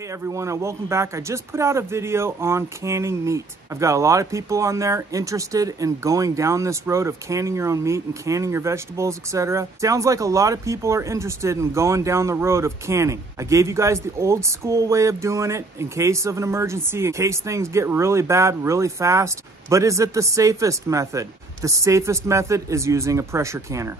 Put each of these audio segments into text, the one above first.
Hey everyone and welcome back. I just put out a video on canning meat. I've got a lot of people on there interested in going down this road of canning your own meat and canning your vegetables, etc. Sounds like a lot of people are interested in going down the road of canning. I gave you guys the old school way of doing it in case of an emergency, in case things get really bad really fast. But is it the safest method? The safest method is using a pressure canner.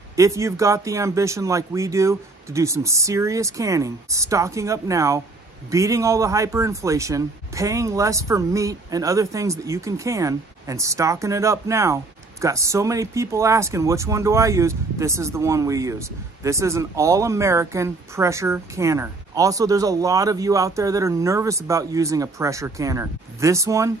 If you've got the ambition like we do to do some serious canning, stocking up now beating all the hyperinflation, paying less for meat and other things that you can can, and stocking it up now. Got so many people asking, which one do I use? This is the one we use. This is an all-American pressure canner. Also, there's a lot of you out there that are nervous about using a pressure canner. This one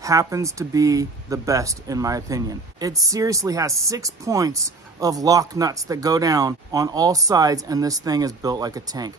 happens to be the best in my opinion. It seriously has six points of lock nuts that go down on all sides and this thing is built like a tank.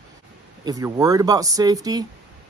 If you're worried about safety,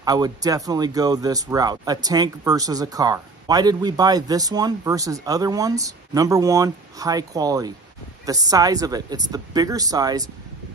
I would definitely go this route, a tank versus a car. Why did we buy this one versus other ones? Number one, high quality. The size of it, it's the bigger size.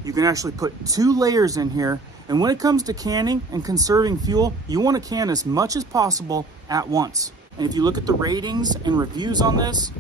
You can actually put two layers in here. And when it comes to canning and conserving fuel, you wanna can as much as possible at once. And if you look at the ratings and reviews on this,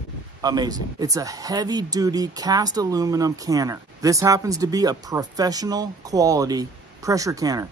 amazing. It's a heavy duty cast aluminum canner. This happens to be a professional quality pressure canner.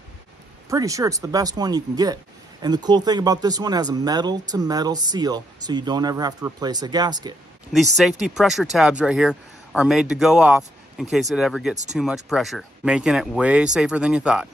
Pretty sure it's the best one you can get. And the cool thing about this one has a metal to metal seal, so you don't ever have to replace a gasket. These safety pressure tabs right here are made to go off in case it ever gets too much pressure, making it way safer than you thought.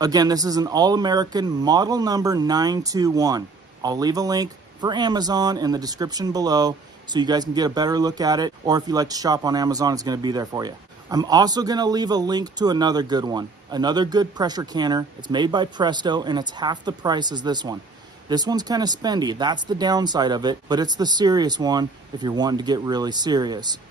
Again, this is an All-American model number 921. I'll leave a link for Amazon in the description below so you guys can get a better look at it. Or if you like to shop on Amazon, it's gonna be there for you. I'm also gonna leave a link to another good one, another good pressure canner. It's made by Presto and it's half the price as this one. This one's kind of spendy, that's the downside of it, but it's the serious one if you're wanting to get really serious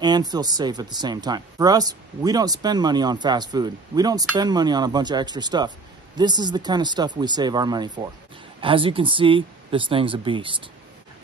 and feel safe at the same time. For us, we don't spend money on fast food. We don't spend money on a bunch of extra stuff. This is the kind of stuff we save our money for. As you can see, this thing's a beast.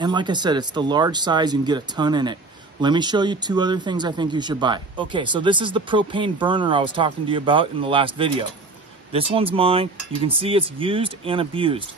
And like I said, it's the large size, you can get a ton in it. Let me show you two other things I think you should buy. Okay, so this is the propane burner I was talking to you about in the last video. This one's mine. You can see it's used and abused.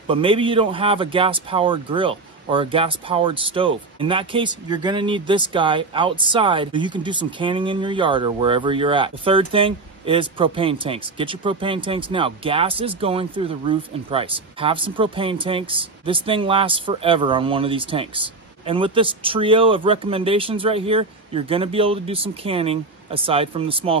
But maybe you don't have a gas-powered grill or a gas-powered stove. In that case, you're gonna need this guy outside so you can do some canning in your yard or wherever you're at. The third thing is propane tanks. Get your propane tanks now. Gas is going through the roof in price. Have some propane tanks. This thing lasts forever on one of these tanks. And with this trio of recommendations right here, you're gonna be able to do some canning aside from the small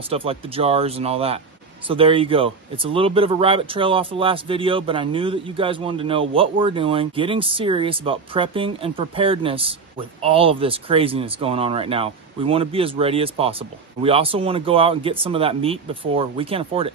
stuff like the jars and all that. So there you go. It's a little bit of a rabbit trail off the last video, but I knew that you guys wanted to know what we're doing, getting serious about prepping and preparedness with all of this craziness going on right now. We wanna be as ready as possible. We also wanna go out and get some of that meat before we can't afford it.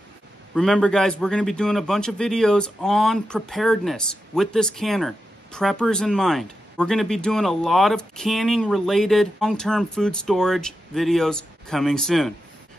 Remember guys, we're gonna be doing a bunch of videos on preparedness with this canner, preppers in mind. We're gonna be doing a lot of canning related long-term food storage videos coming soon.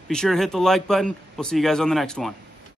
Be sure to hit the like button. We'll see you guys on the next one.